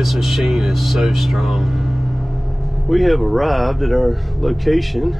This machine is so strong. We have arrived at our location.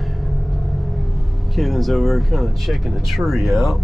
Kevin's over kind of checking the tree out.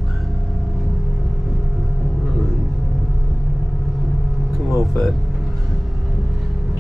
Hmm. Come off that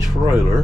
trailer.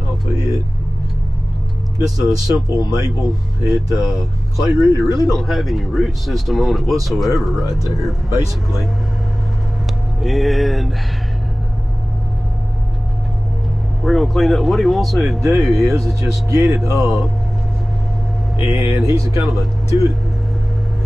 Off of it. This is a simple maple. It uh, clay root. It really don't have any root system on it whatsoever right there, basically. And we're gonna clean up. What he wants me to do is, is just get it up. And he's a kind of a do it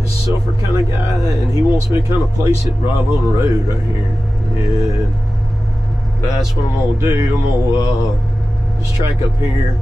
yourselfer kind of guy, and he wants me to kind of place it right on the road right here. And that's what I'm gonna do. I'm gonna uh, just track up here,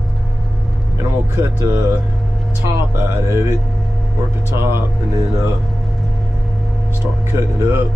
and I'm gonna cut the top out of it, work the top, and then uh, start cutting it up.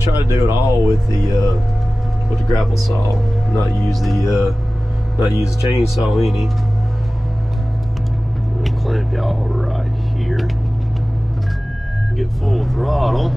Try to do it all with the uh, with the grapple saw, not use the uh, not use the chainsaw any. We'll clamp y'all right here. Get full throttle.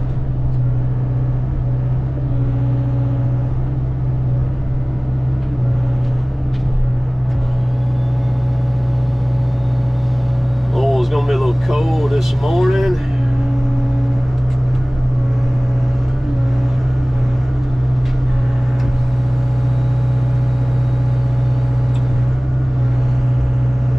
Oh, it's gonna be a little cold this morning.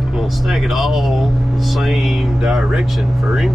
I'm gonna stack it all the same direction for him.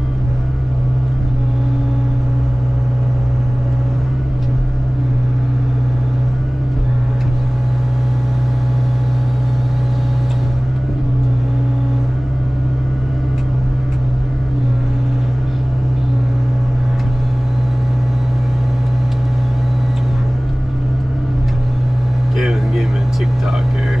Kevin give a TikTok here.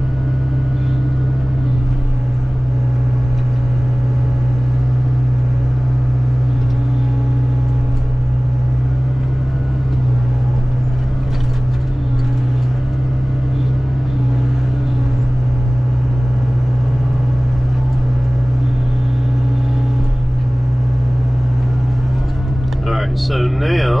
Alright, so now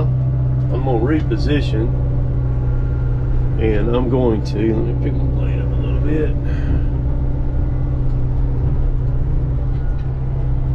I'm gonna and I'm going to let me pick my blade up a little bit.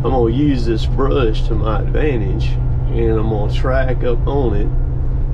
I'm gonna use this brush to my advantage and I'm gonna track up on it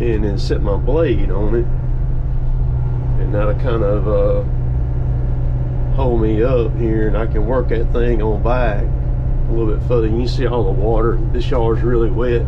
and then set my blade on it and that'll kind of uh, hold me up here and I can work that thing on back a little bit further. You can see all the water. This yard's really wet.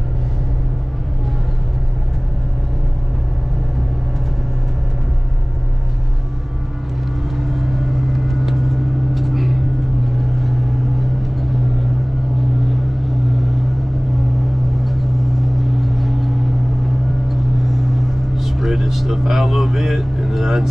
spread this stuff out a little bit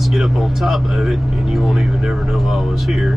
get up on top of it and you won't even ever know I was here.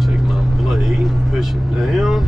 Take my blade, push it down,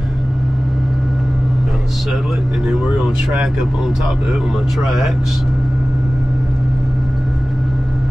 kind of settle it, and then we're going to track up on top of it with my tracks.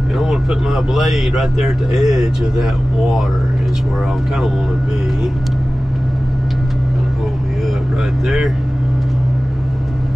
And I want to put my blade right there at the edge of that water where I kind of want to be. Kind of hold me up right there.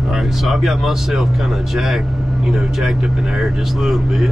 All right, so I've got myself kind of jacked, you know, jacked up in the air just a little bit.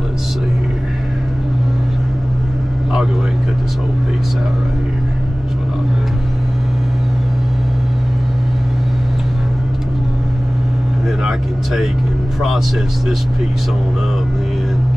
Let's see here. I'll go ahead and cut this whole piece out right here. That's what I'll do. And then I can take and process this piece on up then.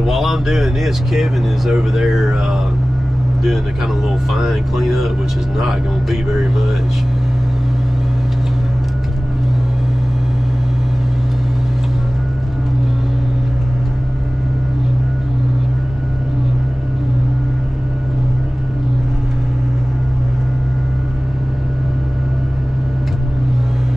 So while I'm doing this, Kevin is over there uh, doing the kind of little fine cleanup, which is not going to be very much.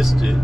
Missed it.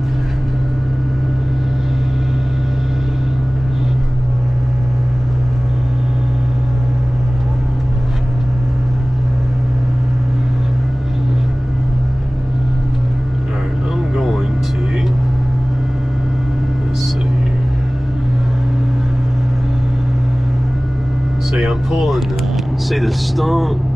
See, I'm pulling the. See the stump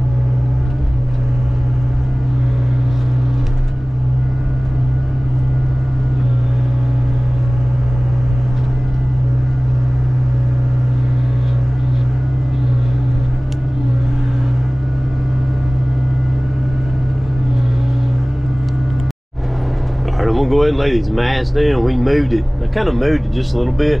lay these mats down. We moved it. I kind of moved it just a little bit,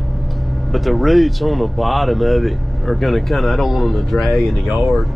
but the roots on the bottom of it are gonna kind of. I don't want them to drag in the yard,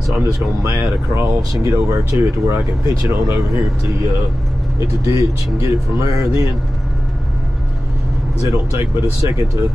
so I'm just gonna mat across and get over to it to where I can pitch it on over here at the uh, at the ditch and get it from there. Then, cause it don't take but a second to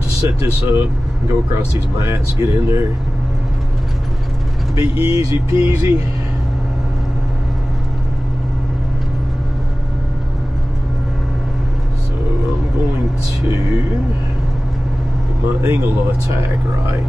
just set this up go across these mats, get in there. Be easy peasy. So I'm going to get my angle of attack right.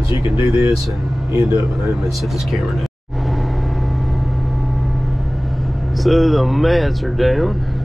As you can do this and end up, and I'm gonna set this camera down. So the mats are down.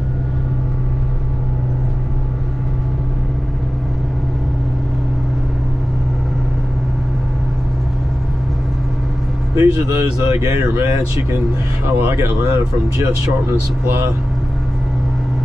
These are those uh, gator mats you can, oh, I got mine from Jeff Sharpman Supply.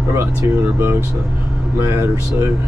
About 200 bucks a mat or so.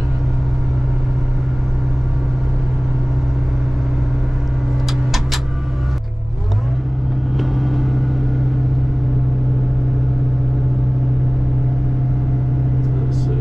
Let's see.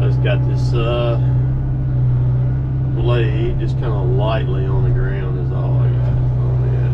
I just got this uh, blade just kind of lightly on the ground is all I got on it.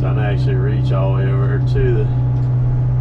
So I can actually reach all the way over to the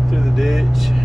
to the ditch.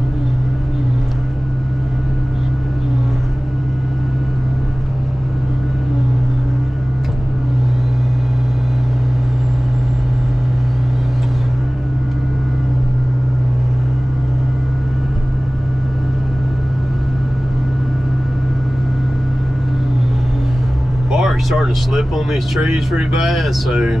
Slip on these trees pretty bad, so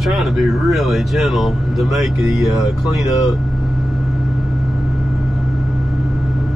trying to be really gentle to make the uh, clean up.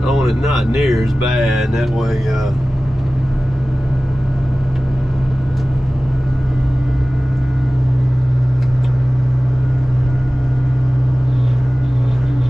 I want it not near as bad, that way uh,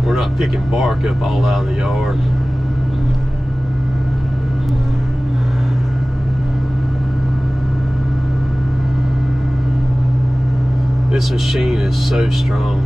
we're not picking bark up all out of the yard. This machine is so strong.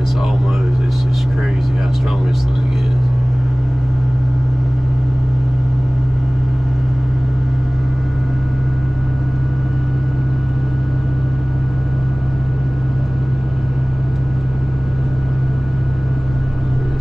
It's almost, it's just crazy how strong this thing is.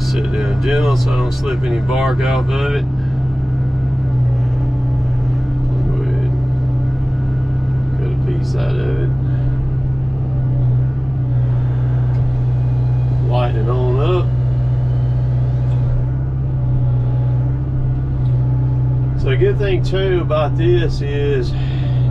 Sit down gentle so I don't slip any bark off of it. Go ahead. Cut a piece out of it. lighten it on up. So a good thing too about this is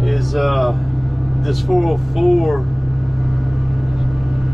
is uh this 404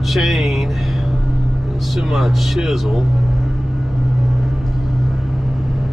chain semi chisel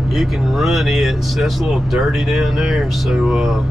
you can run it. So that's a little dirty down there so uh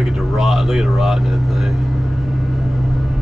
Look at the rot. Look at the rot in that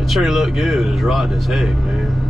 It sure looked good. It's rotten as heck, man.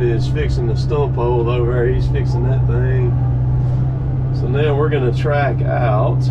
Is fixing the stump hole over there. He's fixing that thing. So now we're gonna track out.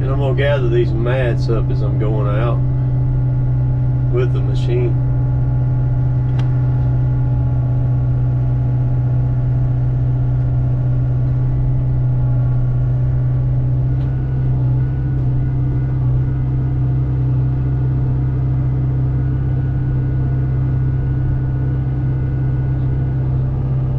And I'm gonna gather these mats up as I'm going out with the machine.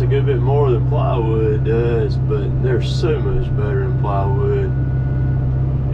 A good bit more than plywood does, but they're so much better than plywood.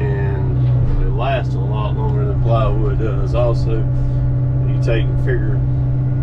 And they last a lot longer than plywood does. Also, you take and figure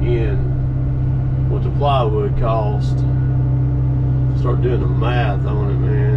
in what the plywood cost. Start doing the math on it, man.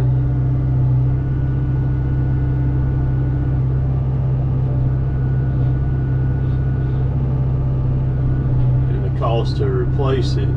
And the cost to replace it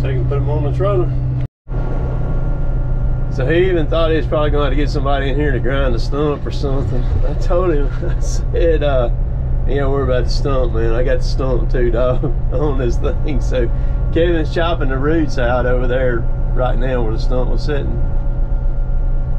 Take and put them on the trailer. So he even thought he was probably going to to get somebody in here to grind the stump or something. I told him, I said, uh, you know, worry about the stump, man. I got the stump too, dog, on this thing. So Kevin's chopping the roots out over there right now where the stump was sitting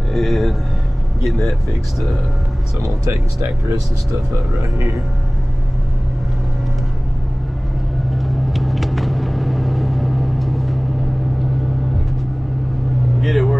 and getting that fixed up. So I'm gonna take and stack the rest of the stuff up right here.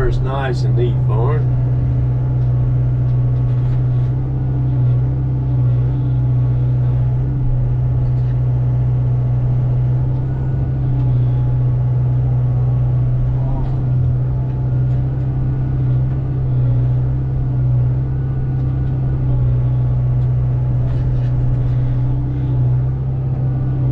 Where it's nice and neat for him.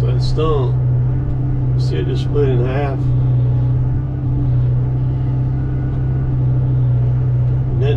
So that stump, see it just split in half.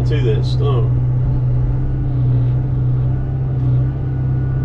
To that stump.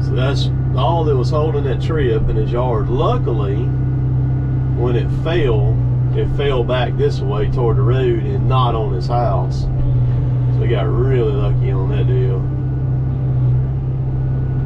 So that's all that was holding that tree up in his yard. Luckily, when it fell, it fell back this way toward the road and not on his house. So we got really lucky on that deal.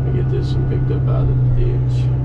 Me get this one picked up out of the ditch.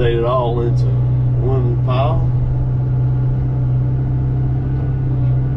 Consolidate it all into one pile.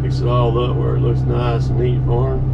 Fix it all up where it looks nice and neat for him.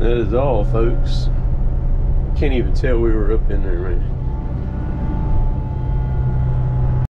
That is all, folks. Can't even tell we were up in there, man.